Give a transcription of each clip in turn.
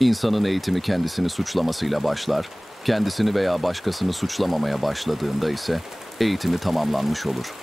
İnsanın eğitimi kendisini suçlamasıyla başlar, kendisini veya başkasını suçlamamaya başladığında ise eğitimi tamamlanmış olur.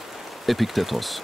Epiktetos